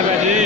Obrigado.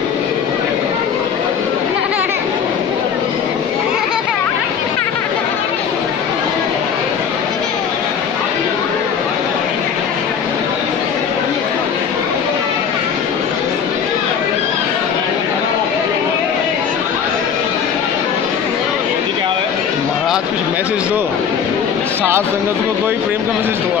ساتھ سنگت میں کوئی فریم کا میسج ہوا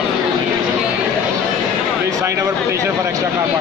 کوئی سائن اوور پٹیشن پر ایکسٹرا کاروا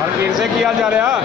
اور پھر سے کیا جا رہا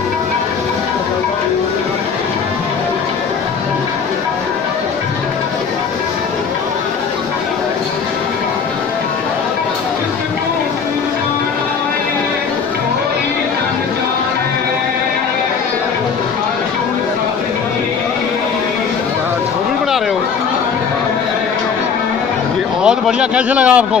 بڑھیا کیسے لگا آپ کو؟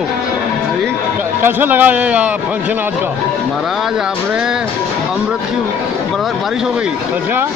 جی؟ کیسے لگا یہ فنکشن آج کا؟ مہاراج آپ نے امرت کی بارش ہو گئی۔ اچھا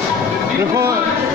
دیکھو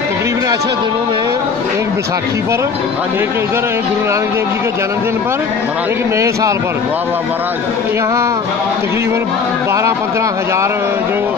تقریباً ایسے دنوں میں ایک بیساکھی پر ہاں جی۔ ایک ادھر ایک گرو نانک دیو جی کے جنم دن پر ایک نئے سال پر۔ واہ واہ مہاراج۔ یہاں تقریباً بارہ پندرہ ہزار جو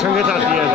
سنگت آتی ہے۔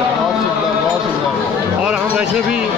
اور ہم ایسے بھی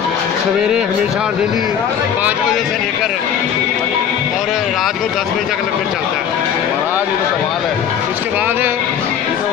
سویرے ہمیشہ ڈیلی پانچ بجے سے لے کر رات کو دس بجے تک لنگر چلتا ہے۔ مہاراج یہ تو سوال ہے۔ اس کے بعد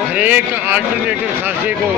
ہر ایک آلٹرنیٹو ساتھی کو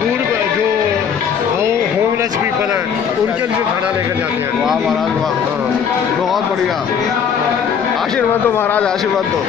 دور جو ہوم لیس پیپل ہیں ان کے لیے کھانا لے کر جاتے ہیں۔ واہ مہاراج واہ بہت بڑھیا۔ آشیرواد تو مہاراج آشیرواد تو